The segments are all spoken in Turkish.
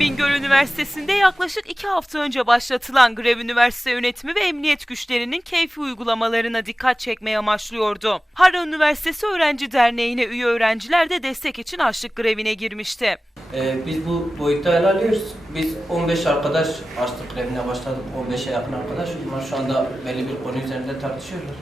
Bingöl Üniversitesi'nde yaklaşık iki hafta önce başlatılan grev üniversite yönetimi ve emniyet güçlerinin keyfi uygulamalarına dikkat çekmeye amaçlıyordu. Harran Üniversitesi Öğrenci Derneği'ne üye öğrenciler de destek için açlık grevine girmişti. Ee, biz bu boyutta ele alıyoruz. Biz 15 arkadaş açlık grevine başladık. 15'e yakın arkadaş. Bunlar şu anda belli bir konu üzerinde tartışıyorlar.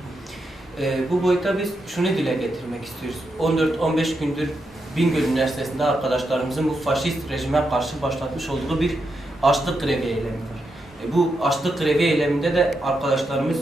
Ee, bu boyutta biz şunu dile getirmek istiyoruz. 14-15 gündür Bingöl Üniversitesi'nde arkadaşlarımızın bu faşist rejime karşı başlatmış olduğu bir açlık grevi eylemi var. E, bu açlık grevi eyleminde de arkadaşlarımız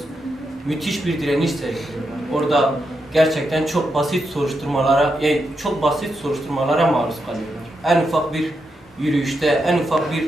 müthiş bir direniş sergiliyorlar. Orada gerçekten çok basit soruşturmalara, yani çok basit soruşturmalara maruz kalıyorlar. En ufak bir yürüyüşte, en ufak bir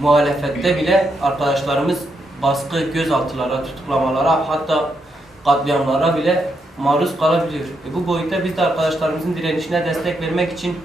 muhalefette bile arkadaşlarımız baskı, gözaltılara, tutuklamalara, hatta katliamlara bile maruz kalabiliyor. E bu boyutta biz de arkadaşlarımızın direnişine destek vermek için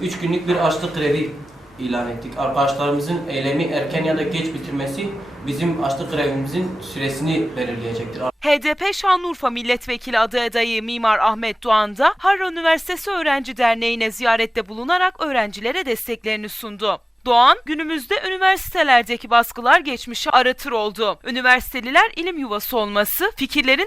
3 günlük bir açlık grevi ilan ettik. Arkadaşlarımızın eylemi erken ya da geç bitirmesi bizim açlık grevimizin süresini belirleyecektir. HDP Şanlıurfa Milletvekili adı adayı Mimar Ahmet Doğan da Harran Üniversitesi Öğrenci Derneği'ne ziyarette bulunarak öğrencilere desteklerini sundu. Doğan, günümüzde üniversitelerdeki baskılar geçmişe aratır oldu. Üniversiteliler ilim yuvası olması, fikirlerin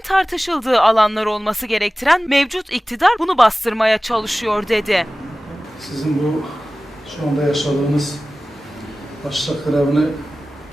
tartışıldığı alanlar olması gerektiren mevcut iktidar bunu bastırmaya çalışıyor dedi. Sizin bu şu anda yaşadığınız açlık grevini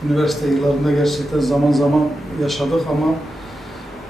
üniversite yıllarında gerçekten zaman zaman yaşadık ama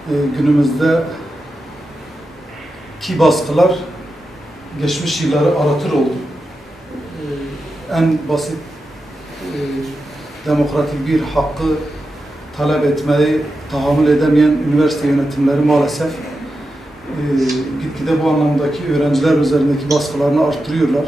e, günümüzde ki baskılar geçmiş yılları aratır oldu. En basit e, demokratik bir hakkı talep etmeyi tahammül edemeyen üniversite yönetimleri maalesef e, gitgide bu anlamdaki öğrenciler üzerindeki baskılarını arttırıyorlar.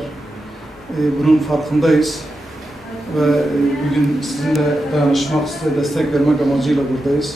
E, bunun farkındayız ve e, bugün sizinle dayanışmak, size destek vermek amacıyla buradayız.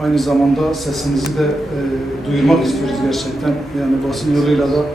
Aynı zamanda sesinizi de e, duyurmak istiyoruz gerçekten. Yani basın yoluyla da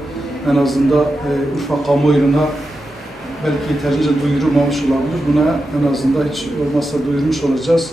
en azından e, Urfa kamuoyuna belki yeterince duyurulmamış olabilir. Buna en azından hiç olmazsa duyurmuş olacağız.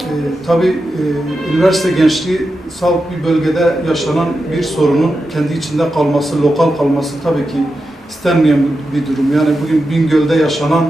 E, tabii e, üniversite gençliği salt bir bölgede yaşanan bir sorunun kendi içinde kalması, lokal kalması tabii ki istenmeyen bir durum. Yani bugün Bingöl'de yaşanan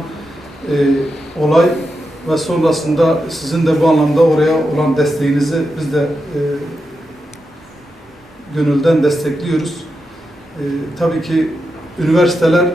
e, olay ve sonrasında sizin de bu anlamda oraya olan desteğinizi biz de e, gönülden destekliyoruz. E, tabii ki üniversiteler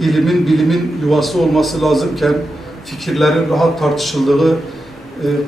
ilimin, bilimin yuvası olması lazımken fikirlerin rahat tartışıldığı, e,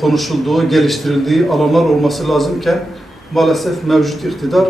konuşulduğu, geliştirildiği alanlar olması lazımken maalesef mevcut iktidar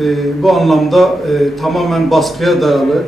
e, bu anlamda e, tamamen baskıya dayalı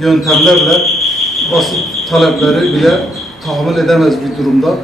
yöntemlerle basit talepleri bile tahammül edemez bir durumda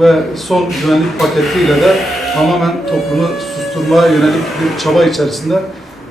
ve son güvenlik paketiyle de tamamen toplumu susturmaya yönelik bir çaba içerisinde.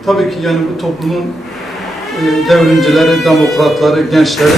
Tabii ki yani bu toplumun devrimcileri, demokratları, gençleri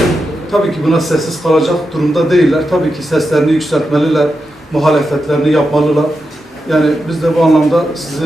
tabii ki buna sessiz kalacak durumda değiller. Tabii ki seslerini yükseltmeliler, muhalefetlerini yapmalılar. Yani biz de bu anlamda sizi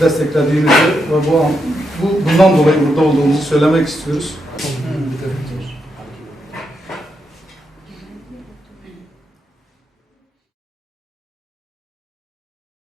desteklediğimizi ve bu, an- bu bundan dolayı burada olduğumuzu söylemek istiyoruz.